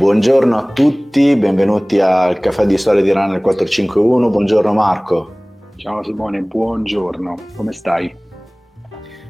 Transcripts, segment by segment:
Buongiorno a tutti, benvenuti al caffè di storia di Runner 451. Buongiorno Marco. Ciao Simone, buongiorno, come stai?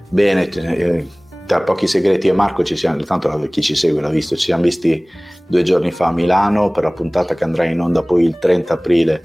Bene, eh, tra pochi segreti e Marco ci siamo, tanto chi ci segue l'ha visto, ci siamo visti due giorni fa a Milano per la puntata che andrà in onda poi il 30 aprile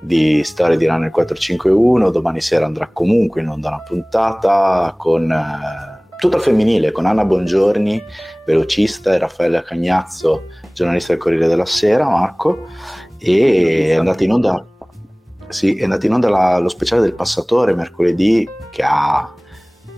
di Storia di Runner 451, domani sera andrà comunque in onda una puntata con eh, tutto al femminile, con Anna Bongiorni, velocista, e Raffaella Cagnazzo, giornalista del Corriere della Sera, Marco, e è andato in onda, sì, è andato in onda la, lo speciale del passatore mercoledì che ha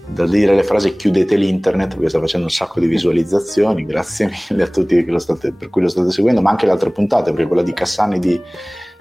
da dire le frasi chiudete l'internet perché sta facendo un sacco di visualizzazioni. Grazie mille a tutti state, per cui lo state seguendo ma anche le altre puntate perché quella di Cassani di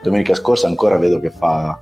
domenica scorsa ancora vedo che fa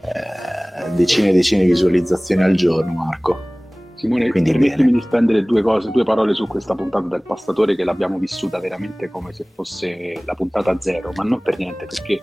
eh, decine e decine di visualizzazioni al giorno Marco Simone, Quindi permettimi di spendere due cose, due parole su questa puntata del Pastatore che l'abbiamo vissuta veramente come se fosse la puntata zero, ma non per niente, perché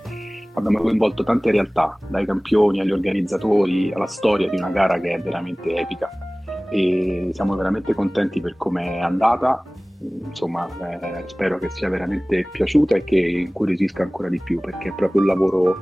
abbiamo coinvolto tante realtà, dai campioni agli organizzatori, alla storia di una gara che è veramente epica. E siamo veramente contenti per come è andata. Insomma, eh, spero che sia veramente piaciuta e che incuriosisca ancora di più perché è proprio un lavoro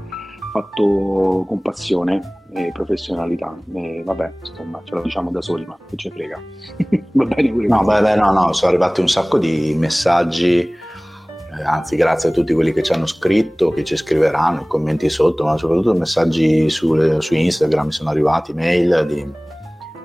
fatto con passione e professionalità. E vabbè, insomma, ce lo diciamo da soli, ma che ci frega. Va bene pure No, beh, beh, no, no, sono arrivati un sacco di messaggi, eh, anzi grazie a tutti quelli che ci hanno scritto, che ci scriveranno, commenti sotto, ma soprattutto messaggi su, su Instagram mi sono arrivati, mail di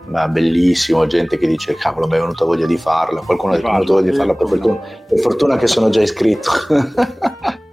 ma bellissimo, gente che dice cavolo mi è venuta voglia di farla, qualcuno ha venuto voglia di farla per fortuna, per fortuna che sono già iscritto.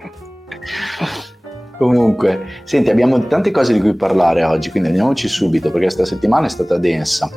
Comunque, senti, abbiamo tante cose di cui parlare oggi, quindi andiamoci subito perché questa settimana è stata densa.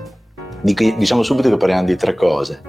Diciamo subito che parliamo di tre cose.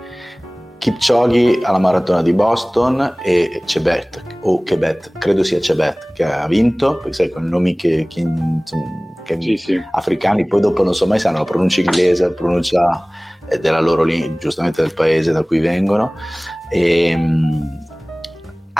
Kipchoge alla maratona di Boston e Cebet, o Quebec, credo sia Cebet, che ha vinto, perché sai con nomi che, che, che sì, sì. africani, poi dopo non so mai se hanno la pronuncia inglese, la pronuncia della loro lingua, giustamente del paese da cui vengono. E, ehm,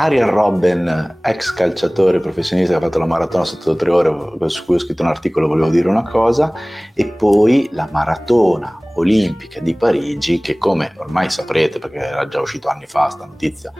Ariel Robben, ex calciatore professionista che ha fatto la maratona sotto tre ore, su cui ho scritto un articolo, volevo dire una cosa, e poi la maratona olimpica di Parigi, che come ormai saprete, perché era già uscito anni fa sta notizia,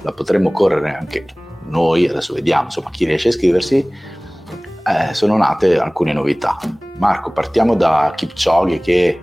la potremmo correre anche noi, adesso vediamo insomma chi riesce a iscriversi, eh, sono nate alcune novità. Marco, partiamo da Kipchoge che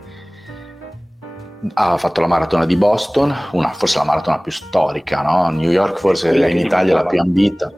ha fatto la maratona di Boston, una, forse la maratona più storica, no? New York forse è in Italia la più ambita.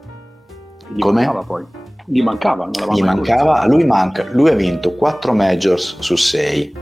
Gli Come? Mancava poi. Gli mancava, Gli mancava, lui manca, lui ha vinto 4 majors su 6,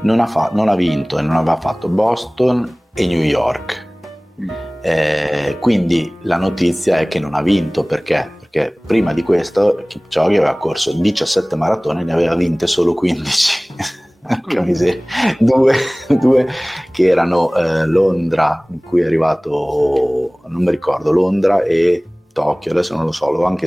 non ha, fa, non ha vinto e non aveva fatto Boston e New York. Mm. Eh, quindi la notizia è che non ha vinto perché? Perché prima di questo Kipchoge aveva corso 17 maratone e ne aveva vinte solo 15. due, due, che erano eh, Londra, in cui è arrivato, non mi ricordo, Londra e Tokyo, adesso non lo so, l'ho anche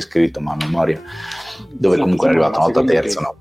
scritto, ma a memoria, dove sì, comunque è arrivato una volta terza. No?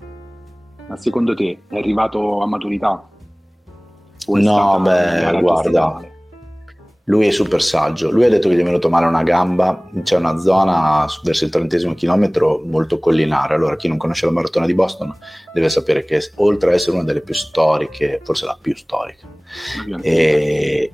Ma secondo te è arrivato a maturità? No, beh, guarda, lui è super saggio. Lui ha detto che gli è venuto male una gamba. C'è una zona verso il trentesimo chilometro molto collinare. Allora, chi non conosce la maratona di Boston deve sapere che oltre ad essere una delle più storiche, forse la più storica, e,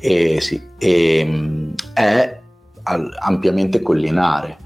e, sì, e, è ampiamente collinare.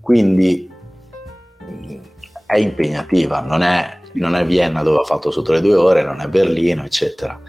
Quindi è impegnativa, non è, non è Vienna dove ha fatto sotto le due ore, non è Berlino, eccetera.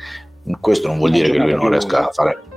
Questo non vuol dire che lui non riesca a fare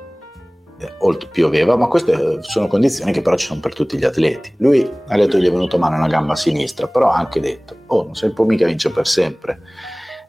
pioveva, ma queste sono condizioni che però ci sono per tutti gli atleti. Lui ha detto che gli è venuto male una gamba sinistra, però ha anche detto, oh, non si può mica vincere per sempre.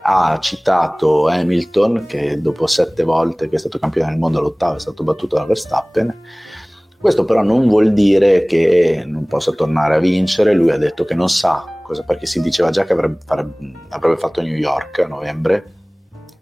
Ha citato Hamilton, che dopo sette volte che è stato campione del mondo all'ottavo è stato battuto da Verstappen. Questo però non vuol dire che non possa tornare a vincere, lui ha detto che non sa cosa, perché si diceva già che avrebbe, avrebbe fatto New York a novembre,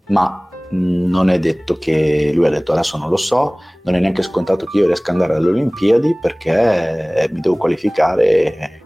ma non è detto che lui ha detto adesso non lo so, non è neanche scontato che io riesca ad andare alle Olimpiadi perché mi devo qualificare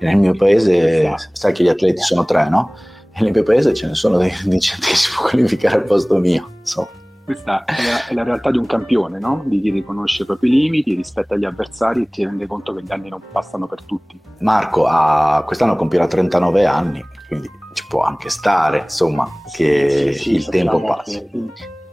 e nel mio paese sai che gli atleti sono tre, no? E nel mio paese ce ne sono dei, dei che si può qualificare al posto mio. Insomma. Questa è la, è la, realtà di un campione, no? di chi riconosce i propri limiti, rispetta gli avversari e ti rende conto che gli anni non passano per tutti. Marco ha, quest'anno compirà 39 anni, quindi ci può anche stare, insomma, che sì, sì, il tempo passi.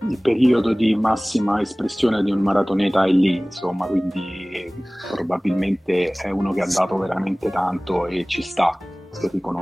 il periodo di massima espressione di un maratoneta è lì, insomma, quindi probabilmente è uno che ha dato veramente tanto e ci sta.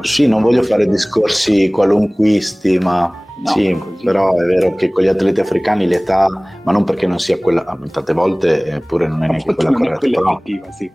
Sì, non voglio fare discorsi qualunquisti, ma no, sì, però è vero che con gli atleti africani l'età, ma non perché non sia quella, tante volte eppure non è neanche quella corretta. Quella però, sì.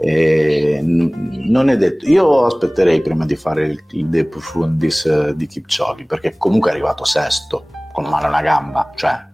Eh, non è detto, io aspetterei prima di fare il, il De Profundis eh, di Kipchoge perché comunque è arrivato sesto con mano alla gamba, cioè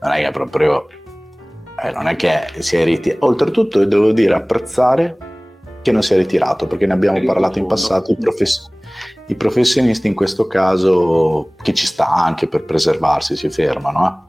non è che proprio eh, non è che si è ritirato. Oltretutto, devo dire, apprezzare che non si è ritirato perché ne abbiamo parlato in passato. I, profes- I, professionisti in questo caso, chi ci sta anche per preservarsi, si fermano. Eh?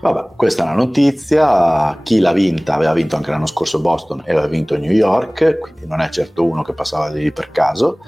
Vabbè, questa è una notizia. Chi l'ha vinta aveva vinto anche l'anno scorso Boston e aveva vinto New York, quindi non è certo uno che passava lì per caso.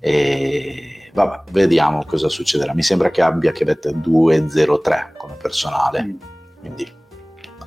E vabbè, vediamo cosa succederà. Mi sembra che abbia Chevet 2.03 come personale, mm. quindi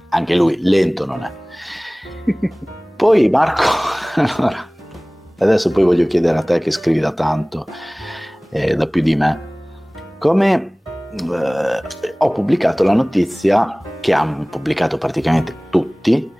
anche lui lento non è. poi Marco, allora, adesso poi voglio chiedere a te che scrivi da tanto, eh, da più di me, come eh, ho pubblicato la notizia che hanno pubblicato praticamente tutti,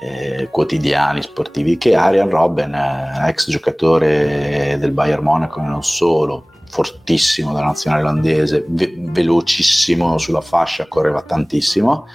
eh, quotidiani sportivi che Arian Robben, eh, ex giocatore del Bayern Monaco e non solo, fortissimo della nazionale olandese, ve- velocissimo sulla fascia, correva tantissimo,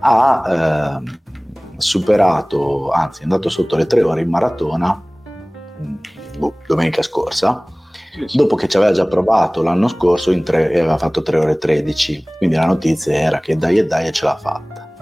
ha eh, superato, anzi è andato sotto le tre ore in maratona boh, domenica scorsa, dopo che ci aveva già provato l'anno scorso in tre, e aveva fatto 3 ore 13, quindi la notizia era che dai e dai ce l'ha fatta.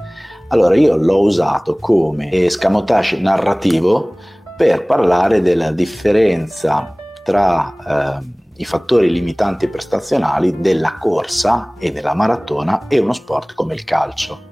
Allora io l'ho usato come escamotage narrativo per parlare della differenza tra eh, i fattori limitanti prestazionali della corsa e della maratona e uno sport come il calcio.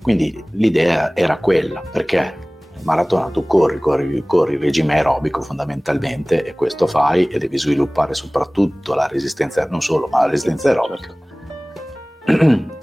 Quindi l'idea era quella, perché maratona tu corri, corri, corri il regime aerobico fondamentalmente e questo fai e devi sviluppare soprattutto la resistenza, non solo, ma la resistenza aerobica.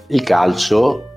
Il calcio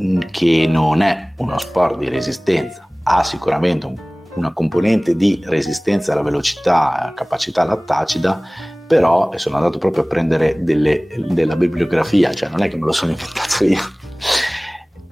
Mm, che non è uno sport di resistenza, ha sicuramente un, una componente di resistenza alla velocità, capacità lattacida, però e sono andato proprio a prendere delle, della bibliografia, cioè non è che me lo sono inventato io,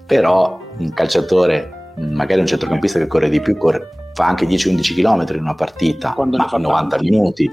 però un calciatore, magari un centrocampista che corre di più, corre, fa anche 10-11 km in una partita, Quando ma in 90 tanti. minuti.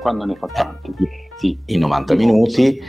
Quando ne fa tanti. Eh, sì. In 90 minuti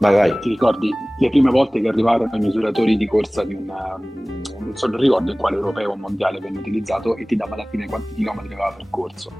Vai, vai. Ti ricordi le prime volte che arrivarono i misuratori di corsa di una, non so, non ricordo in quale europeo o mondiale venne utilizzato e ti dava alla fine quanti chilometri aveva percorso.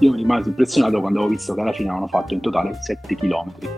Io mi rimasi impressionato quando ho visto che alla fine avevano fatto in totale 7 chilometri.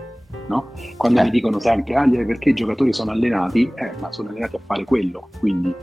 No? Quando eh. mi dicono sempre ah, perché i giocatori sono allenati, eh, ma sono allenati a fare quello, quindi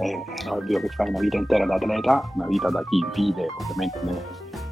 eh, è ovvio che fai una vita intera da atleta, una vita da chi vive ovviamente nel,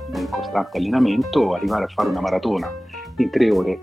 nel costante allenamento, arrivare a fare una maratona in tre ore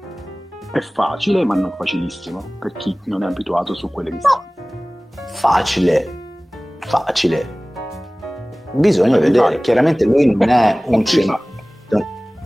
è facile, ma non facilissimo per chi non è abituato su quelle distanze. Facile, facile. Bisogna vedere. Chiaramente lui non è un cent-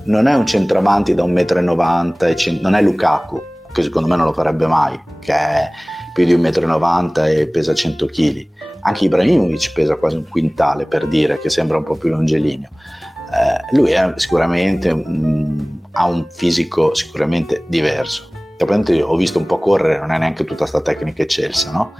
non è un centravanti da 1,90 m, non è Lukaku, che secondo me non lo farebbe mai, che è più di 1,90 m e pesa 100 kg. Anche Ibrahimovic pesa quasi un quintale per dire che sembra un po' più longelineo. Eh, lui è sicuramente un ha un fisico sicuramente diverso. Capente, ho visto un po' correre, non è neanche tutta questa tecnica eccelsa, no?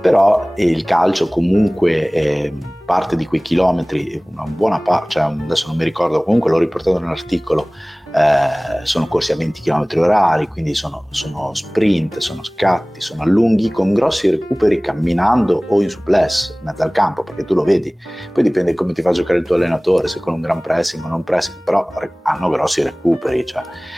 Però il calcio comunque è parte di quei chilometri, una buona parte, cioè adesso non mi ricordo, comunque l'ho riportato nell'articolo, eh, sono corsi a 20 km orari, quindi sono, sono, sprint, sono scatti, sono allunghi con grossi recuperi camminando o in suplex, in mezzo al campo, perché tu lo vedi. Poi dipende come ti fa giocare il tuo allenatore, se con un gran pressing o non pressing, però hanno grossi recuperi. Cioè.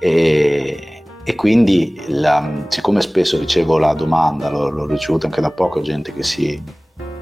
E, e quindi, la, siccome spesso ricevo la domanda, l'ho, l'ho ricevuto anche da poco, gente che si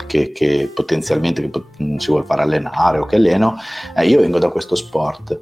che, che, potenzialmente che si vuole fare allenare o che alleno, eh, io vengo da questo sport.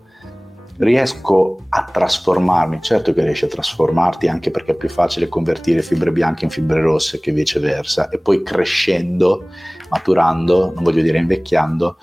Riesco a trasformarmi, certo che riesci a trasformarti anche perché è più facile convertire fibre bianche in fibre rosse che viceversa. E poi crescendo, maturando, non voglio dire invecchiando,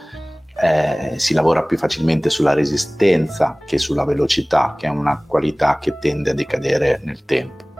eh, si lavora più facilmente sulla resistenza che sulla velocità, che è una qualità che tende a decadere nel tempo.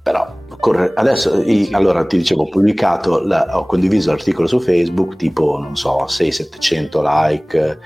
Però adesso allora ti dicevo, ho pubblicato, la, ho condiviso l'articolo su Facebook, tipo non so, 600-700 like,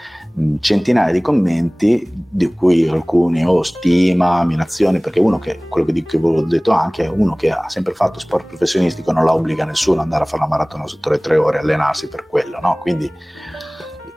centinaia di commenti di cui alcuni ho oh, stima, ammirazione, perché uno che, quello che, che avevo detto anche, è uno che ha sempre fatto sport professionistico, non la obbliga nessuno ad andare a fare la maratona sotto le tre ore, allenarsi per quello, no? Quindi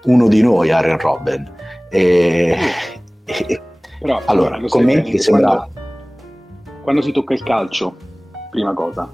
uno di noi, Aaron Robben. E, e, Però, allora, commenti che sembra... Quando, quando si tocca il calcio, prima cosa,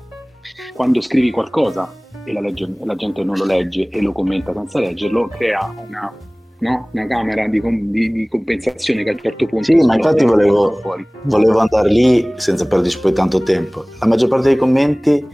quando scrivi qualcosa e la, legge, la, gente non lo legge e lo commenta senza leggerlo, crea una, no? una camera di, di, di, compensazione che a un certo punto... Sì, ma infatti volevo, volevo, andare lì senza perderci poi tanto tempo. La maggior parte dei commenti,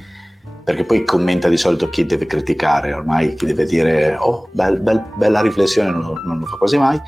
perché poi commenta di solito chi deve criticare, ormai chi deve dire oh, bel, bel, bella riflessione, non, non, lo fa quasi mai,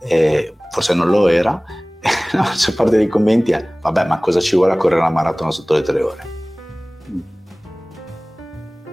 eh, forse non lo era. La maggior parte dei commenti è vabbè ma cosa ci vuole a correre la maratona sotto le tre ore?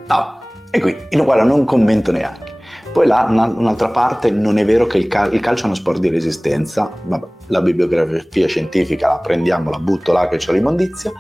No, e qui, io guarda, non commento neanche. Poi là, una, un'altra parte, non è vero che il, cal- il, calcio è uno sport di resistenza, Vabbè, la bibliografia scientifica la prendiamo, la butto là che c'è l'immondizia,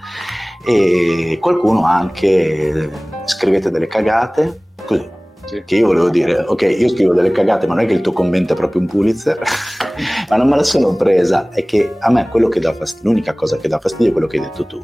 e qualcuno anche scrivete delle cagate, così, sì. che io volevo dire, ok, io scrivo delle cagate, ma non è che il tuo commento è proprio un Pulitzer, ma non me la sono presa, è che a me quello che dà fastidio, l'unica cosa che dà fastidio è quello che hai detto tu,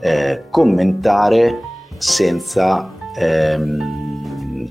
eh, commentare senza ehm,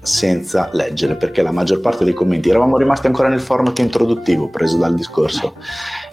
senza leggere, perché la maggior parte dei commenti, eravamo rimasti ancora nel format introduttivo preso dal discorso,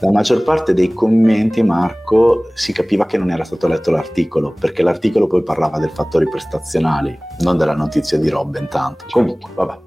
la maggior parte dei commenti, Marco, si capiva che non era stato letto l'articolo, perché l'articolo poi parlava del fattori prestazionali, non della notizia di Robben tanto. Comunque, vabbè.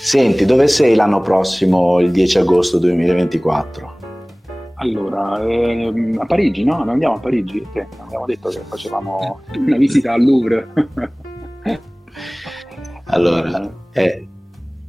Senti, dove sei l'anno prossimo, il 10 agosto 2024? Allora, ehm, a Parigi, no? Non andiamo a Parigi? Sì, abbiamo detto che facevamo una visita al Louvre. allora, eh,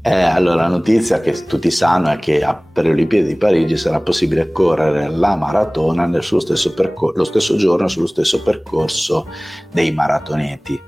eh, allora, la notizia che tutti sanno è che per le Olimpiadi di Parigi sarà possibile correre la maratona percor- lo stesso giorno sullo stesso percorso dei maratoneti.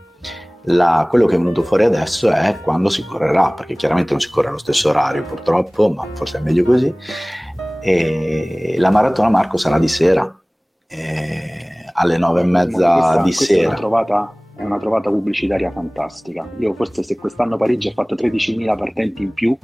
La, quello che è venuto fuori adesso è quando si correrà, perché chiaramente non si corre allo stesso orario purtroppo, ma forse è meglio così e la maratona Marco sarà di sera eh, alle nove e mezza di sera. Una, trovata, è una trovata pubblicitaria fantastica. Io forse se quest'anno Parigi ha fatto 13.000 partenti in più,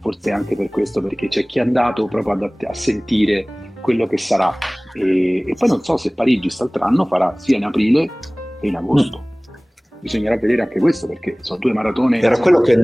forse anche per questo, perché c'è chi è andato proprio a, a sentire quello che sarà. E, e, poi non so se Parigi quest'altro farà sia in aprile che in agosto. Mm. Bisognerà vedere anche questo perché sono due maratone. Era quello che,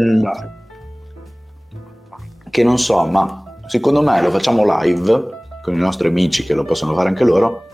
che non so, ma Secondo me lo facciamo live con i nostri amici che lo possono fare anche loro.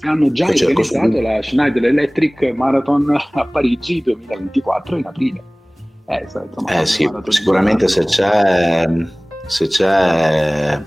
Hanno già organizzato su... la Schneider Electric Marathon a Parigi 2024 in aprile. Eh, insomma, eh sì, sicuramente se c'è, se c'è,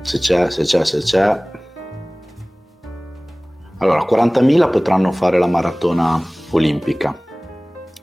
se c'è, se c'è, se c'è. Allora, 40.000 potranno fare la maratona olimpica.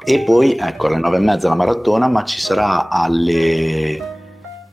E poi, ecco, alle 9 e mezza la maratona, ma ci sarà alle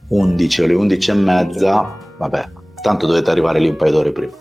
11 o alle 11 e mezza, vabbè, tanto dovete arrivare lì un paio d'ore prima,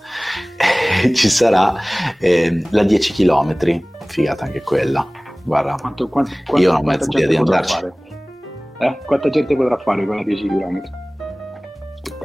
ci sarà eh, la 10 km, figata anche quella. Guarda, quanto, quanto, quanto, io non ho mezzo idea di andarci. Eh? Quanta gente potrà fare quella 10 km?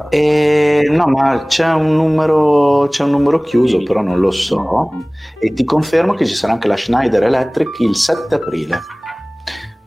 Eh, no, ma c'è un numero, c'è un numero chiuso, sì. però non lo so. E ti confermo che ci sarà anche la Schneider Electric il 7 aprile.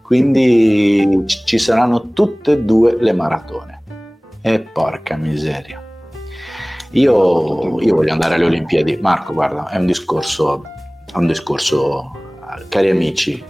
Quindi ci saranno tutte e due le maratone. E porca miseria. Io, io, voglio andare alle Olimpiadi. Marco, guarda, è un discorso, è un discorso, cari amici.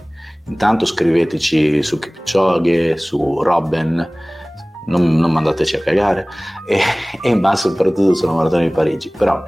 Intanto scriveteci su Kipchoge, su Robben, non, non mandateci a cagare, e, e, ma soprattutto sulla maratona di Parigi. Però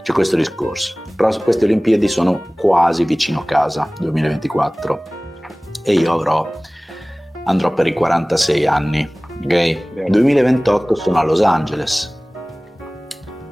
c'è questo discorso. Però queste Olimpiadi sono quasi vicino a casa, 2024 e io avrò, andrò per i 46 anni. Ok? 2028 sono a Los Angeles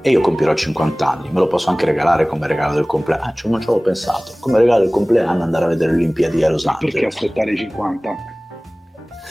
e io compierò 50 anni, me lo posso anche regalare come regalo del compleanno. Ah, non ci avevo pensato, come regalo del compleanno andare a vedere le Olimpiadi a Los Angeles. Perché aspettare i 50?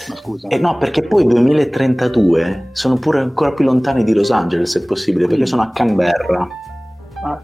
Ma scusa. Eh no, perché poi 2032 sono pure ancora più lontani di Los Angeles, se possibile, perché sono a Canberra. Ah,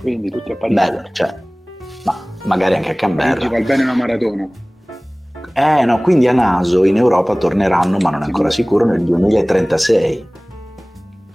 quindi tutti a Parigi. Bello, cioè, ma magari anche a Canberra. va bene una maratona. Eh no, quindi a Naso in Europa torneranno, ma non è ancora sicuro, nel 2036,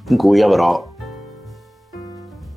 in cui avrò...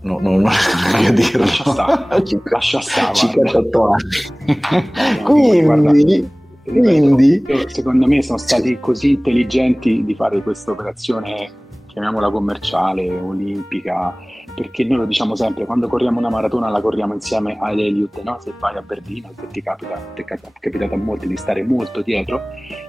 No, no, non voglio dirlo. Lascia stare. Lascia stare. 58 anni. quindi... Quindi, secondo me sono stati così intelligenti di fare questa operazione, chiamiamola commerciale, olimpica, perché noi lo diciamo sempre, quando corriamo una maratona la corriamo insieme ad Eliud, no? se vai a Berlino, se ti capita, ti è capitato a molti di stare molto dietro,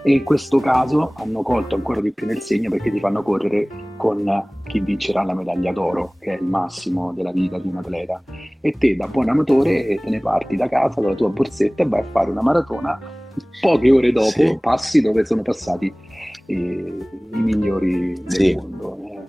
e in questo caso hanno colto ancora di più nel segno perché ti fanno correre con chi vincerà la medaglia d'oro, che è il massimo della vita di un atleta. E te da buon amatore te ne parti da casa con la tua borsetta e vai a fare una maratona, poche ore dopo sì. passi dove sono passati i, i migliori del sì. mondo. Eh.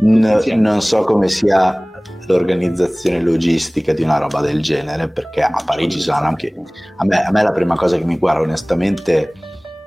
No, non so come sia l'organizzazione logistica di una roba del genere, perché a Parigi saranno anche... A me, a me la prima cosa che mi guarda, onestamente,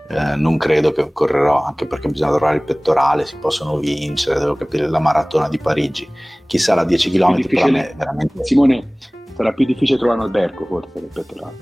eh, non credo che correrò, anche perché bisogna trovare il pettorale, si possono vincere, devo capire la maratona di Parigi. Chi sarà 10 km per me veramente... Simone, sarà più difficile trovare un albergo forse il pettorale.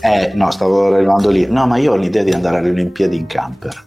Eh, no, stavo arrivando lì. No, ma io ho l'idea di andare alle Olimpiadi in camper.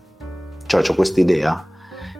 Cioè, ho questa idea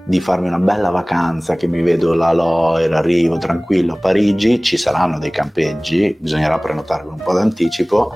di farmi una bella vacanza che mi vedo la Loire, arrivo tranquillo a Parigi, ci saranno dei campeggi, bisognerà prenotare con un po' d'anticipo,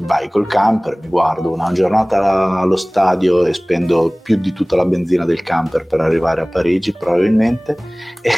vai col camper, mi guardo una giornata allo stadio e spendo più di tutta la benzina del camper per arrivare a Parigi probabilmente e,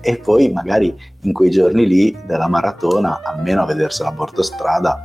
e poi magari in quei giorni lì della maratona, almeno a vedersela a bordo strada,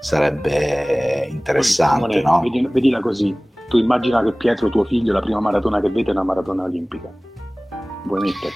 sarebbe interessante. Poi, no? vedi, vedila così, tu immagina che Pietro, tuo figlio, la prima maratona che vede è una maratona olimpica. Vuoi mettere?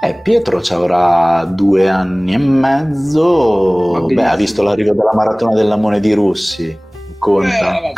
Eh, Pietro ci avrà due anni e mezzo. Beh, ha visto l'arrivo della maratona della Monedi Russi. Conta. Eh,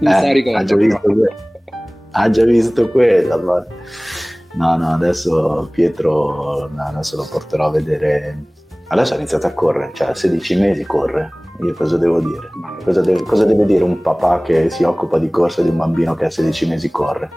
eh, ha, già visto que- ha già visto quella. Ma... No, no, adesso Pietro adesso lo porterò a vedere. Adesso ha iniziato a correre, cioè a 16 mesi corre. Io cosa devo dire? Cosa deve, cosa deve, dire un papà che si occupa di corsa di un bambino che a 16 mesi corre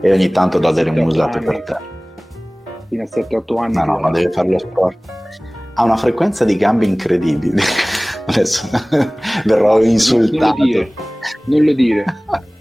e ogni tanto dà delle musate per te? Fino a 7-8 anni. No, no, ma deve fare lo sport. Ha una frequenza di gambe incredibile. Adesso verrò insultato. Non lo dire. Non lo dire.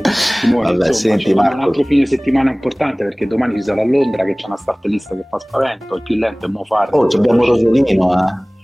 Dai, Simone, Vabbè, insomma, senti, Marco... un altro fine settimana importante perché domani ci sarà a Londra che c'è una start list che fa spavento, il più lento è Mo Farah. Oh, abbiamo Rosolino, eh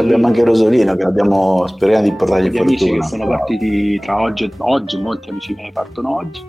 abbiamo anche Rosolino che abbiamo, speriamo di portargli fortuna. amici che sono partiti tra oggi e oggi, molti amici miei partono oggi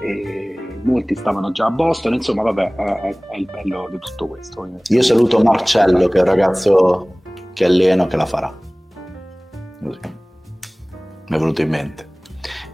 e molti stavano già a Boston, insomma vabbè è, è il bello di tutto questo. Io saluto Marcello che è un ragazzo che alleno che la farà. Così. Mi è venuto in mente.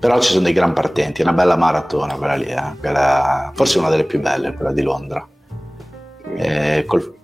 Però ci sono dei gran partenti, è una bella maratona quella lì, eh? quella, forse una delle più belle, quella di Londra. Eh, col,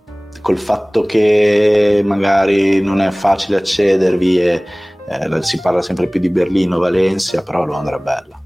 col fatto che magari non è facile accedervi e eh, si parla sempre più di Berlino, Valencia, però Londra è bella.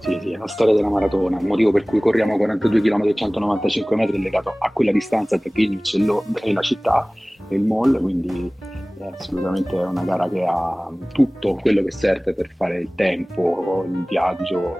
Sì, sì, è la storia della maratona, il motivo per cui corriamo 42 km e 195 metri è legato a quella distanza tra Greenwich e, Londra, e la città e il mall, quindi è assolutamente una gara che ha tutto quello che serve per fare il tempo, il viaggio,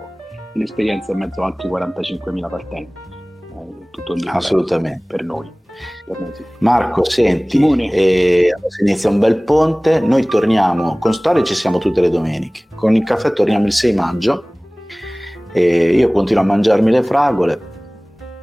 l'esperienza in mezzo a altri 45.000 partenti. È tutto lì Assolutamente. per noi. Marco, senti, eh, inizia un bel ponte, noi torniamo, con Storia ci siamo tutte le domeniche, con il caffè torniamo il 6 maggio e io continuo a mangiarmi le fragole,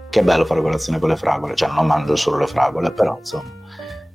che bello fare colazione con le fragole, cioè non mangio solo le fragole, però insomma.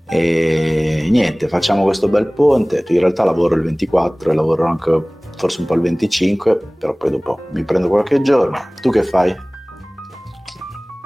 E niente, facciamo questo bel ponte, in realtà lavoro il 24 e lavoro anche forse un po' il 25, però poi dopo mi prendo qualche giorno. Tu che fai?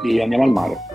E andiamo al mare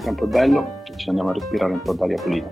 il tempo è bello, ci andiamo a respirare un po' d'aria pulita.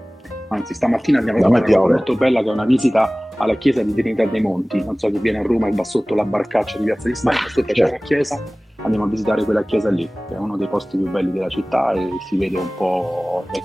Anzi, stamattina andiamo a fare una molto bella che è una visita alla chiesa di Trinità dei Monti. Non so chi viene a Roma e va sotto la barcaccia di Piazza di Spagna, sotto c'è una chiesa. Andiamo a visitare quella chiesa lì, che è uno dei posti più belli della città e si vede un po' le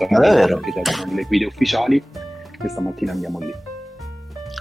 le guide ufficiali. E stamattina andiamo lì.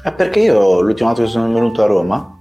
È perché io l'ultima volta che sono venuto a Roma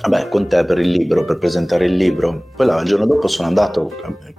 Vabbè, con te per il libro, per presentare il libro. Poi là, il giorno dopo sono andato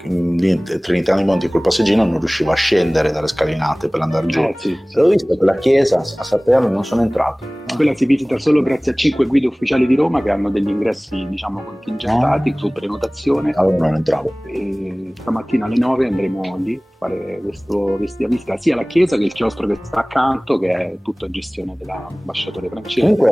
in Trinità dei Monti col passeggino, non riuscivo a scendere dalle scalinate per andare giù. Eh, sì, sì. L'ho visto quella chiesa a saperlo non sono entrato. Quella si visita solo grazie a cinque guide ufficiali di Roma che hanno degli ingressi, diciamo, contingentati ah. su prenotazione. Allora non entravo. E stamattina alle 9 andremo lì a fare questo, questa visita sia alla chiesa che il chiostro che sta accanto, che è tutto a gestione dell'ambasciatore francese. Comunque,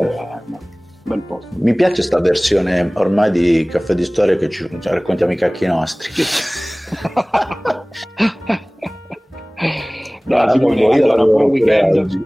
eh, bel posto. Mi piace questa versione ormai di Caffè di Storia che ci raccontiamo i cacchi nostri. Dai, Simone, allora, buon weekend. Oggi.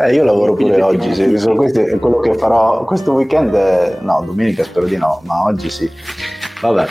Eh, io lavoro pure oggi, sì, questo è quello che farò questo weekend, no, domenica spero di no, ma oggi sì. Vabbè,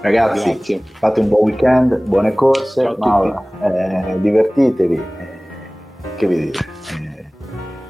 ragazzi, Grazie. fate un buon weekend, buone corse, Maura, eh, divertitevi, eh, che vi dite?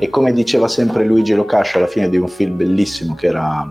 E come diceva sempre Luigi Locascio alla fine di un film bellissimo che era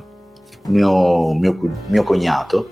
mio, mio, mio cognato,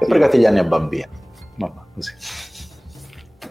e pregate gli anni a bambino. Vabbè, così.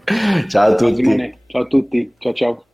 Ciao a tutti. Ciao a tutti, ciao ciao.